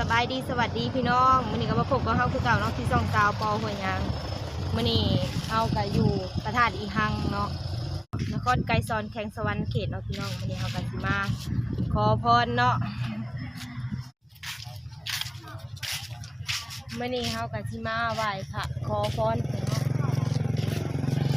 สบายดีสวัสดีพี่น้องมื้อนี้ก็มาพบกับเฮาคือเก่าเนาะที่ซองสาวปอหัวยางมื้อนี้เฮาก็อยู่ประทาดอีหังเนาะนครไกรซอนแข่งสวรรค์เขตเนาะพี่น้องมื้อนี้เฮาก็สิมา ขอพรเนาะมื้อนี้เฮาก็สิมาไหว้พระขอพร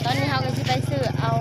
ตอนนี้เฮาก็สิไปซื้อเอา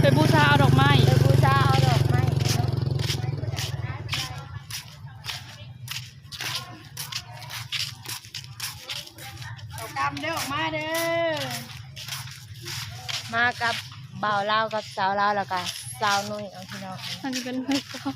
ไปบูชาเอาดอกไม้ ไปบูชาเอาดอกไม้เนาะ เอากำเด้อออกมาเด้อ มากับบ่าวลาวกับสาวลาวแล้วก็สาวนุ่ยเอาพี่น้องอันนี้เป็นไม่ต้อง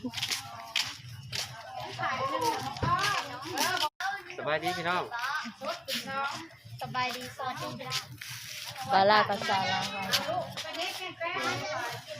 สบายดีพี่น้องสบายดีสวัสดีบ่าวลาวกับสาวลาวไว้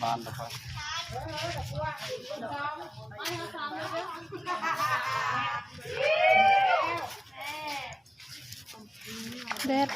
บ้านนะครับ แดด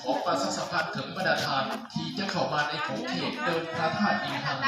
ขอประชาสัมพันธ์ถึงบรรดาทานที่จะเข้ามาในของเขตเดินพระธาตุอินทัง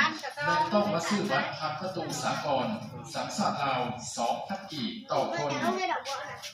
ไม่ต้องมาซื้อบัตรทางประตูสากลสังสารลาวสองพันกีบต่อคนเลี้ยงกัน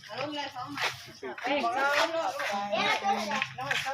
อะไ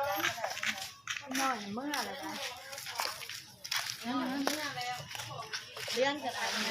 รไน่อยเมื่อเลยนะเลี้ยงจะไปไหม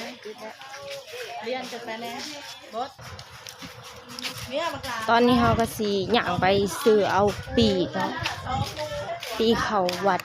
เลี้ยงจะไปไหมบดตอนนี้เขาก็สีหยางไปซื้อเอาปีกปีเขาวัด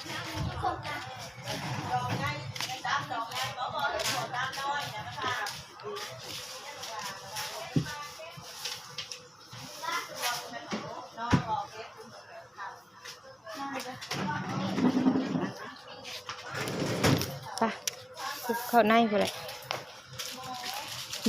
เข้าในไปเลย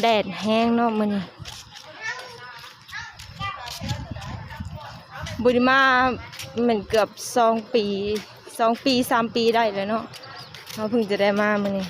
แดดแห้งเนาะมันบุริมาเหมือนเกือบสองปีสองปีสามปีได้แล้วเนาะเราเพิ่งจะได้มามันนี่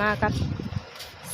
มากับ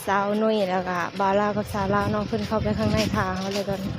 สาวนุ่ยแล้วก็บาลากับสาลาน้องเพิ่นเข้าไปข้างในทางเขาเลยตอนนี้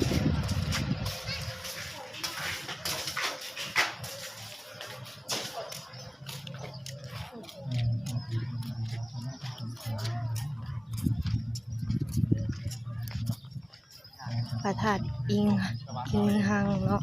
พระธาตุ อิงอิงหังเนาะ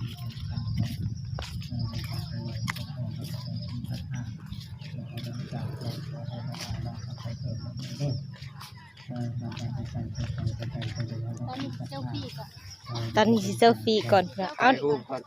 ตอนนี้สิเซลฟี่ก่อนเพื่อเอาถ่ายรูปก่อน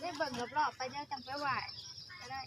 ได้เบิ่งรอบๆไปเด้อจังไปไหวก็ได้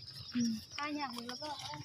ถ้าอยากเบิ่งรอบๆเอ้ย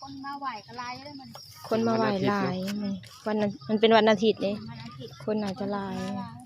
คนมาไหวก็หลายได้มัน คนมาไหว้หลายมันวันนั้นมันเป็นวันอาทิตย์นี่มันอาทิตย์คนอาจจะหลายหลาย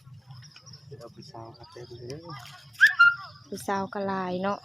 เดี๋ยวเอาไปซาวครับเต็มเลยผู้สาวก็หลายเนาะ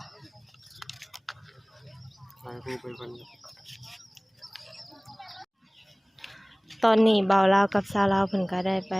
ถ่ายรูปไปวันตอนนี้บ่าวลาวกับสาวลาวเพิ่นก็ได้ไป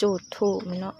จูดธูปเนาะ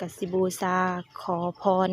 กับสิบูชาขอพร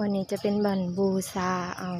วันนี้จะเป็นบันบูชาเอา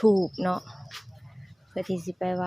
ถูกเนาะเพื่อที่สิไปไหว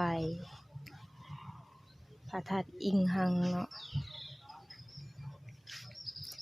พระธาตุอิงหังเนาะ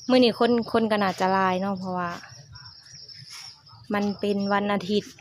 มื่อนี้คนคนก็น่าจะลายเนาะเพราะว่า มันเป็นวันอาทิตย์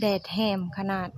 แดดแหมขนาด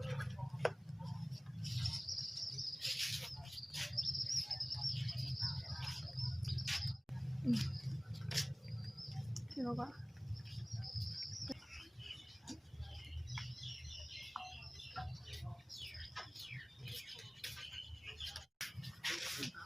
แล้วก็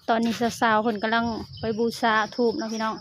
ตอนนี้สาวๆคนกำลังไปบูชาทูบนะพี่น้อง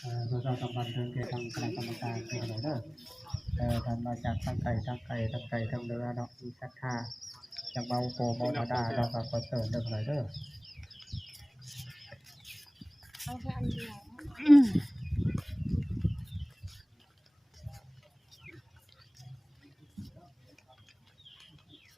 เอ่อพระเจ้ากำบันเทิงเกทางคณะกรรมการเป็นอะไรเด้อเอ่อทำมาจาก ทั้งไก่ทั้งไก่ทั้งไก่ทั้งเนื้อเนาะมีศรัทธาจากเบาโกเบาธรรมดาเราก็ขอเสริมเรื่องอะไรเด้ออืม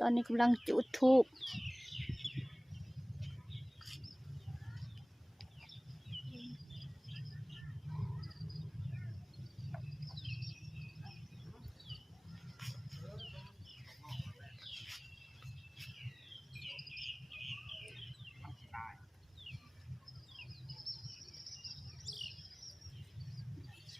ตอนนี้กำลังจุดทูบ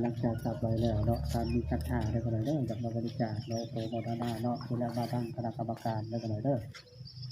หลังจากจับไว้แล้วเนาะการมีศรัทธาได้ก็เลยเด้อจากมาบริจาคเนาะโกเบาธรรมดาเนาะเวลามาทางคณะกรรมการได้ก็เลยเด้อ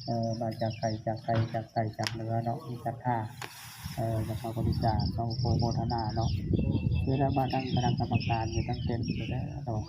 เอ่อมาจากไก่จากไก่จากไก่จากเรือเนาะมีศรัทธาเอ่อจากมาบริจาคเนาะโกเบาธรรมดาเนาะเวลามาตั้งคณะกรรมการอยู่ตั้งเต็มอยู่แล้เนาะ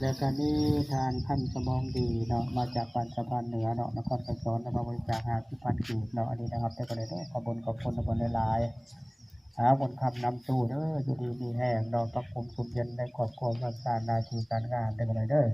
แล้วการนี้ทานขั้นสมองดีเนาะมาจากปันสะพานเหนือเนาะนครปฐมแล้วมาบริจาคหาที่พันกีบเนาะอันนี้นะครับได้ก็เลยได้ขอบคุญขอบคุณขอบคุณหลายๆ หาบนคำนำตูเด้ออยู่ดีมีแห้งเนาะปักผมสุขเย็นในครอบครัวการการนาทีการงานได้ก็เลยเด้อ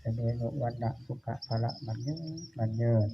เป็นเอนุวันละสุขะพละมันยืนมันเยิน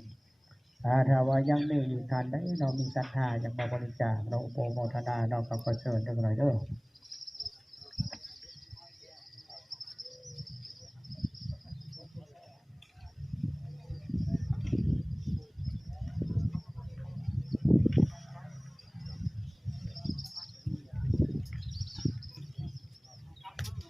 อ่าถ้าว่ายังมีอยู่ทานได้เรามีศรัทธาอย่างมาบริจาคเราะอุปโมทนาเราะก็ขอเชิญได้ก็เลยเด้อ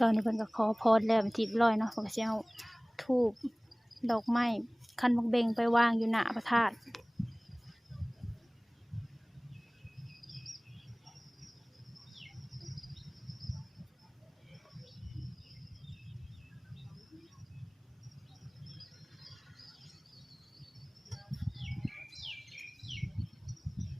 ตอนนี้เพิ่นก็ขอพรแล้วเป็นที่เรียบร้อยเนาะเพิ่นก็สิเอาทูบดอกไม้คันบักเบงไปวางอยู่หน้าพระธาตุ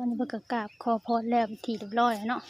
อนนี้เพิ่นก็กราบขอพรแล้วเป็นที่เรียบร้อยแล้วเนาะ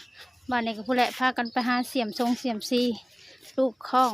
บ้านนี้ก็ผู้แหละพากันไปหาเสียมทรงเสียมซีลูกข้อง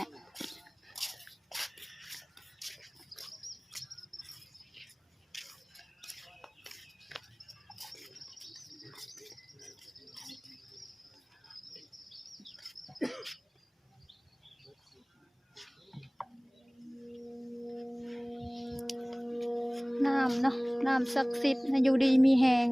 น้ำเนาะน้ำศักดิ์สิทธิ์อยู่ดีมีแหง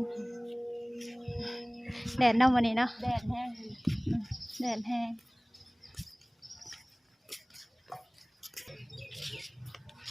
แดดเนาะวันนี้เนาะแดดแห้งแดดแหง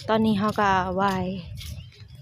ตอนนี้เขาก็ไหว้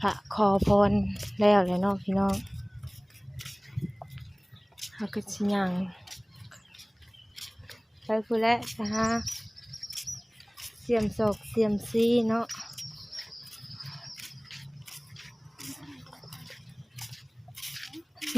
พระขอพรแล้วแหล้วเนาะพี่น้องเขาก็สิยังไปพู้นแหละจะหาเสียมศอกเสียมซีเนาะ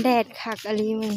แดดคักอะไรมึง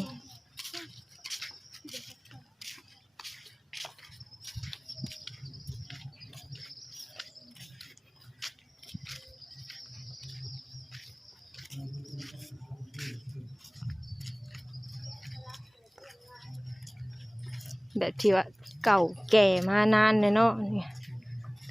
แบบที่ว่าเก่าแก่มานานเลยเนาะ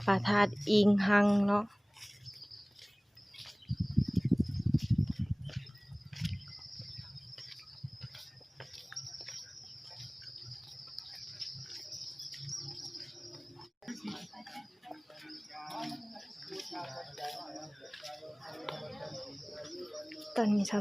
ปลาทาดอิงหังเนาะ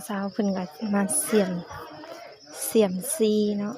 สาวๆเพิ่นก็มาเสียมเสียมซีเนาะ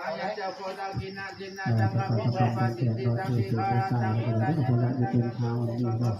อ่าจะขอสังเกตเราที่เป็นสายแล้วก็คนละที่เป็นเท้าดีเนาะ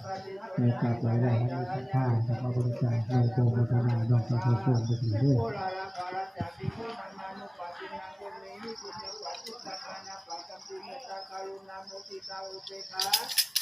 ในกราบไหว้แล้วให้ผ้าแต่ก็บริจาคในโกโมทนาดอกตะโกนไปถึงด้วย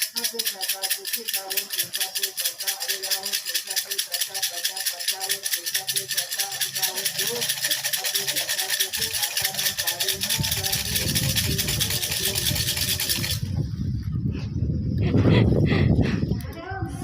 เศ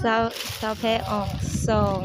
ร้าเศร้าแพ้ออกสอง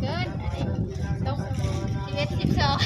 เกินต้องสิบเอ็ดสิบสอง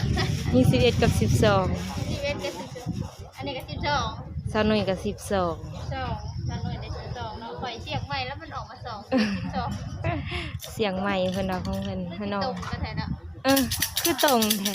ยี่สิบเอ็ดกับสิบสองสิบเอ็ดกับสิบอันนี้ก็สิบสอง สาวหนุ่ยกับสิบสองสองจานหน่วยได้สิบสองเนาะข่อยเสียงใหม่แล้วมันออกมาสองสิบสองเสียงใหม่เพิ่นเอาของเพิ่นมันเพิ่นสิเอาตรงกันแท้เนาะเออ คือตรงแท้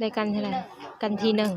ได้กันเท่าไหร่ กันทีหนึ่ง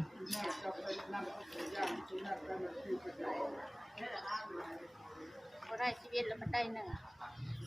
บ่ได้ชีวิตแล้วมันได้หนึ่ง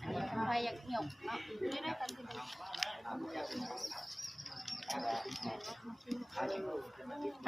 อันนี้ทำไมอยากเหี่ยวเนาะไม่ได้กันทีหนึ่ง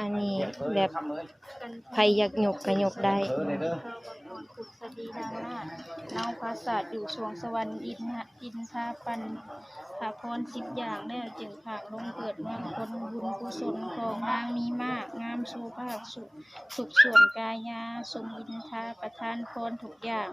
อันนี้แบบไผอยากหยกก็หยกได้ขุดสดีนางนาถเนาปราสาทอยู่สวงสวรรค์อินหะอินทาปันหาพรสิบอย่างแล้วจึงผากลงเกิดเมืองคนบุญกุศลของนางมีมาก งามสุภาพสุสุขส่วนกายาสมอินทาประทานพรทุกอย่าง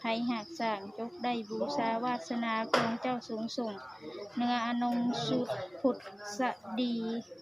ใครหากสั่งจกได้บูชาวาสนาของเจ้าสูงส่ง เนื้ออนงสุดผุดสดี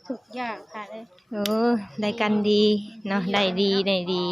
ทุกอย่างค่ะเลยเออได้กันดีเนาะได้ดีได้ดี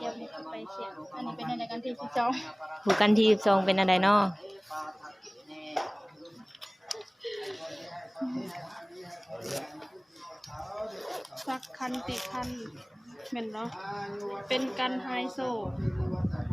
เดี๋ยวนี้ไปเสียงอันนี้เป็นในการที่สิบสองผูกกันที่สองเป็นอะไรเนาะสักคันติคันเหม็นเนาะเป็นกันไฮโซ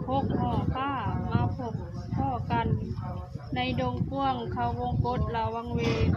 พกห่อผ้ามาพบพ่อกัน ในดงกว้างเขาวงกฏระวังเวร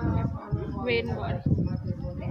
เวนบ่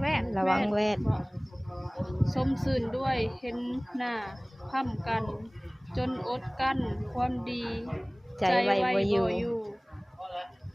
แวดระวังแวดบ่สมสื่นด้วยเห็นหน้าพัมกัน จนอดกั้นความดี ใจไว้บ่อยู่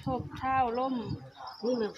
ทบเท้าล่ม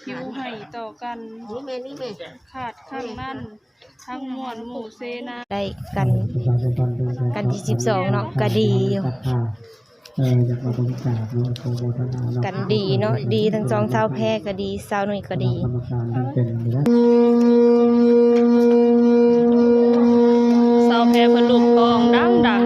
คิวให้ต่อกันขาดข้างนั้นทั้งมวลหมู่เซนาได้กัน กันที่สิบสองเนาะก็ดีอยู่เอออยากมาบริจาคเนาะโกโมทนาเนาะกันดีเนาะดีทั้งสองสาวแพ้ก็ดีสาวหนุ่ยก็ดีกรรมการทั้งเป็นอยู่แล้วสาวแพ้เพิ่นลูกกองดังดัง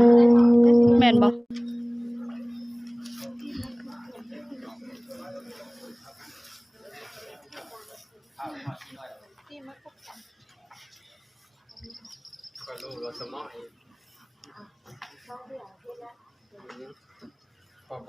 แม่นบ่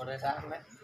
ผมบริ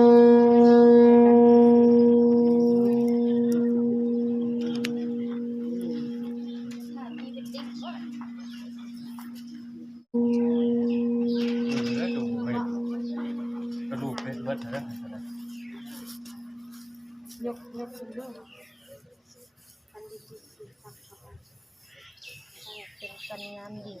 ามหญิง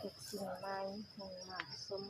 ถูกสิ่งไม้หงมากสม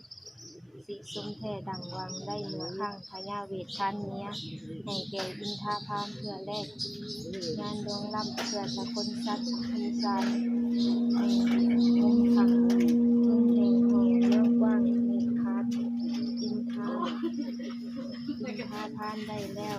สีสมแท่ดังวังได้เหนือข้างพญาเวทท่านเนี้ยแห่งแก่ยินทาพามเพื่อแลกงานดวงลำเพื่อสะคนสัดว์คันสายแห่งมุงขังทุ่งแดงทองกว้างมีคาดยินทายินทาพานได้แล้ว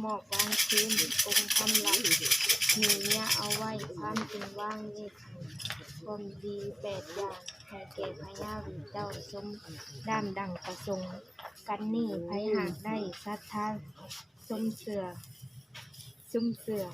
หมอบวางคืนองค์ทำลับหนีเนี่ยเอาไว้ความจริงว่างเย็ดความดีแปดอย่างให้แก่พญาวีเจ้าสมด้ามดังประสงค์กันนี่ไผหากได้ศรัทธาสมเสือซุ่มเสือ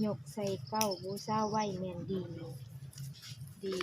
หยกใส่เก้าบูซาไว้แม่นดีดี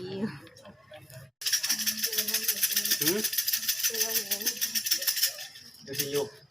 เดี๋ยวที่อยู่อื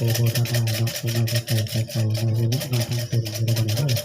ริจาคดูโปรโมทนาเนาะเรจะใส่ใส่ใส่ในชีวิตเราทั้งเป็นได้ก็เลย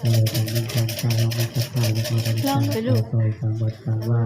เออการมีการจ่ายเรามีศรัทธาเรามาบริจาคโดยโดยการบริจาคว่า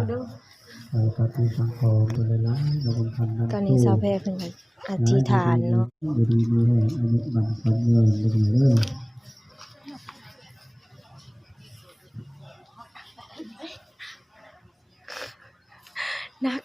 เออปฏิสังขรณ์โดยละเราบนพันนั้นตอนนี้สาวแพรเพิ่นก็อธิษฐานเนาะดูดีมีแห่อายุมันคนเงินไปเรื่อยนัก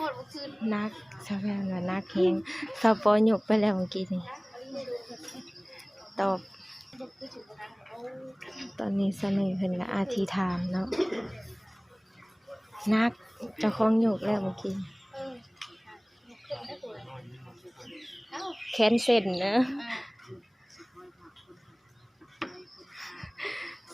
ที่หมดคืนนักสาวแพรว่านักแฮงสาวปอหยกไปแล้วเมื่อกี้นี่ตอบ ตอนนี้สนุยเพิ่นก็อธิษฐานเนาะนักเจ้าของหยกแล้วเมื่อกี้แขนเส้นเนอะ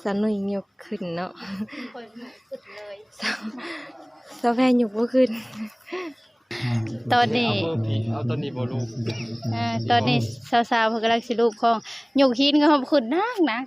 สนุยยกขึ้นเนาะคนสุดเลย สาวสาวแพรยกบ่ขึ้นๆ ตอนนี้เอาตอนนี้บอลูกอ่าตอนนี้สาวๆเพิ่นกำลังสิลูกของยกหินก็ขอบคุณนักนัก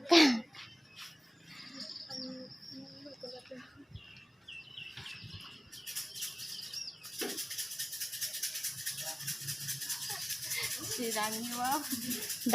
สิดังอยู่ว่า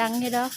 ดังอยู่ดอก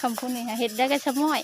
คำพูดนี้ค่ะเฮ็ดได้ก็ชะม้อย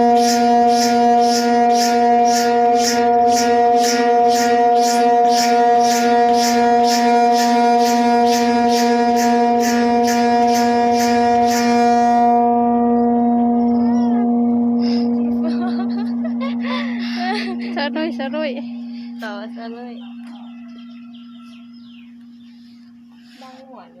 หัวเน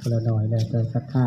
คนละเล็กคนละน้อยแล้วแต่ศรัทธา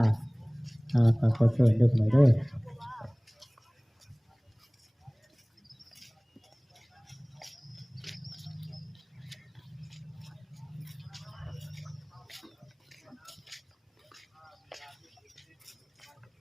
อ่าขอเชิญด้วยหน่อยด้วย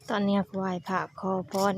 ตอนนี้ไหว้พระขอพร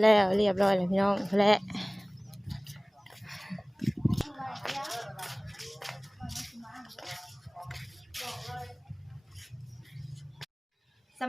แล้วเรียบร้อยแล้วพี่น้องและ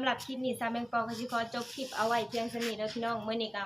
ำหรับคลิปนี้ซาแมงปอก็ชิขอจบคลิปเอาไว้เพียงสนิทแล้วพี่น้องเมื่อนี้ก็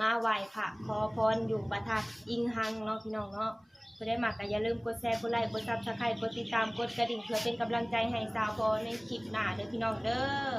มาไหว้พระขอพรอยู่ประทัดอิงหังเนาะพี่น้องเนาะถ้าได้มากก็อย่าลืมกดแชร์กดไลค์กดซับสไครต์กดติดตามกดกระดิ่งเพื่อเป็นกำลังใจให้สาวพอในคลิปหน้าเด้อพี่น้องเด้อ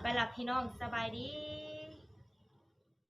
ไปหลับพี่น้องสบายดี